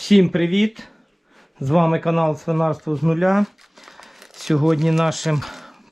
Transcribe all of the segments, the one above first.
Всім привіт! З вами канал Свинарство з нуля. Сьогодні нашим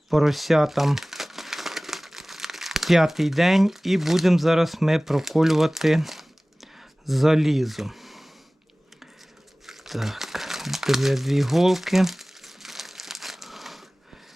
поросятам п'ятий день і будемо зараз ми проколювати залізо. Так, беру дві голки.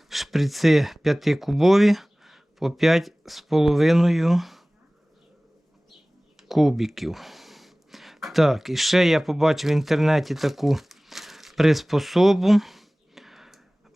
Шприци 5-кубові по 5,5 кубиків. Так, і ще я побачив в інтернеті таку приспособу.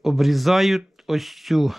Обрізають ось цю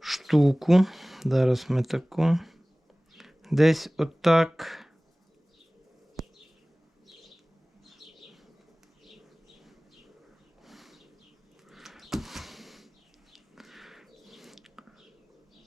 штуку. Зараз ми таку. Десь отак.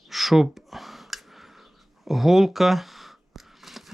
Щоб голка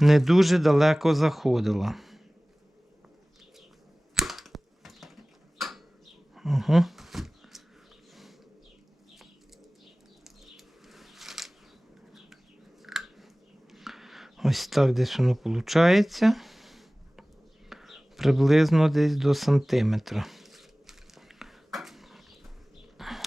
не дуже далеко заходила. Угу. Ось так десь воно виходить. Приблизно десь до сантиметра.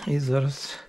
І зараз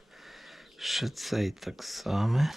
ще цей так само.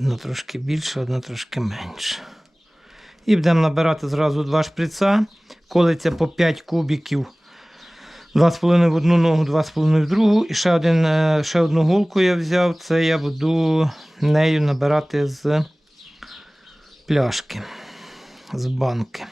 Одна трошки більше, одна трошки менше. І будемо набирати зразу два шприца. Колиться по 5 кубиків. 2,5 в одну ногу, 2,5 в другу. І ще, один, е, ще одну голку я взяв. Це я буду нею набирати з пляшки, з банки.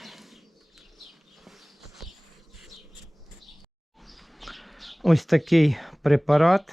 Ось такий препарат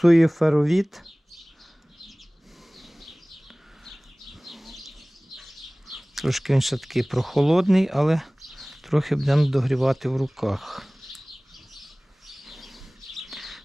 суєферовід. Трошки він ще такий прохолодний, але трохи будемо догрівати в руках.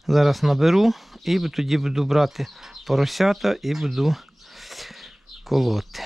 Зараз наберу і тоді буду брати поросята і буду колоти.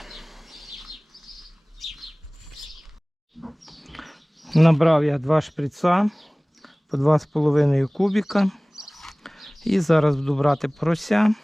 Набрав я два шприца по 2,5 кубіка. І зараз буду брати порося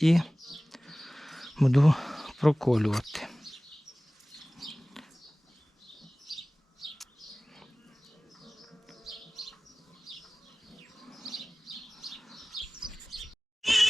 і буду проколювати.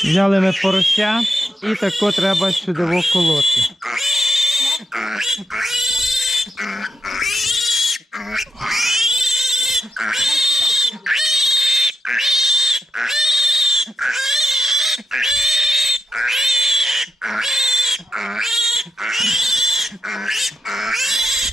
Взяли ми порося і тако треба сюди вколоти.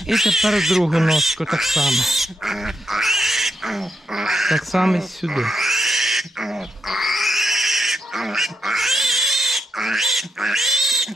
І тепер другу ножку так само. Так само сюди.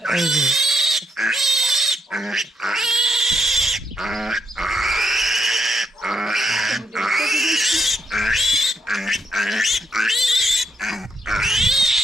Evet.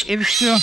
Ev istiyor.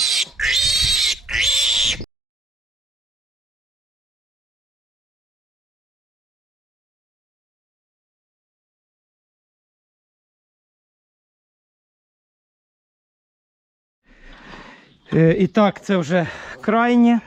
І так, це вже крайнє.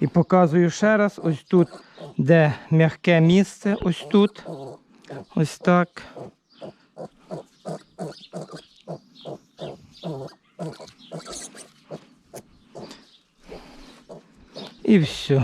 І показую ще раз. Ось тут, де м'яке місце, ось тут. Ось так. І все.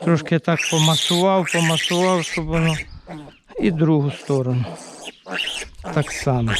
Трошки так помасував, помасував, щоб воно і другу сторону. Так само.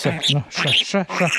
Все, е, ну, ще, ще, ще,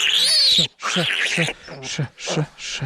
ше, ше, ше, ще, ше,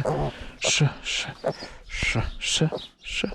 ще, ше, ще, ше, ще,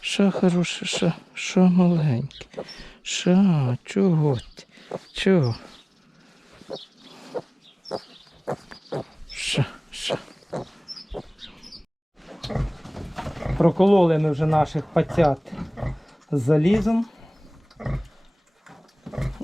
ще, хороше, ще, ще маленьке. Ще, чого ти? Чого? Ще, ще. Прокололи ми вже наших пацят залізом.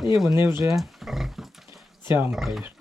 І вони вже цямкають.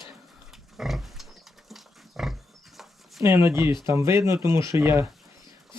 Я надіюсь, там видно, тому що я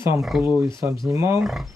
сам колов і сам знімав.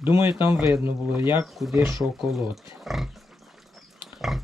Думаю, там видно було, як, куди, що колоти.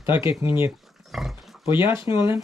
Так як мені пояснювали,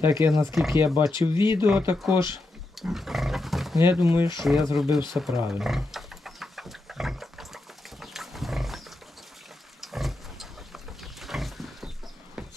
так як наскільки я бачив відео також, ну, я думаю, що я зробив все правильно.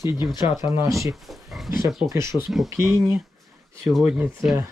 Ці дівчата наші ще поки що спокійні. Сьогодні це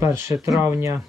1 травня.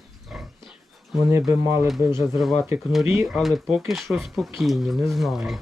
Вони би мали би вже зривати кнурі, але поки що спокійні, не знаю.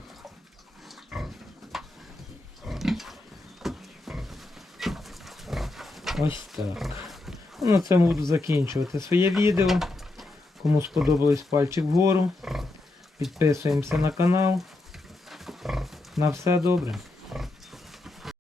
Ось так. Ну, На цьому буду закінчувати своє відео. Кому сподобалось пальчик вгору. Підписуємося на канал. На все добре.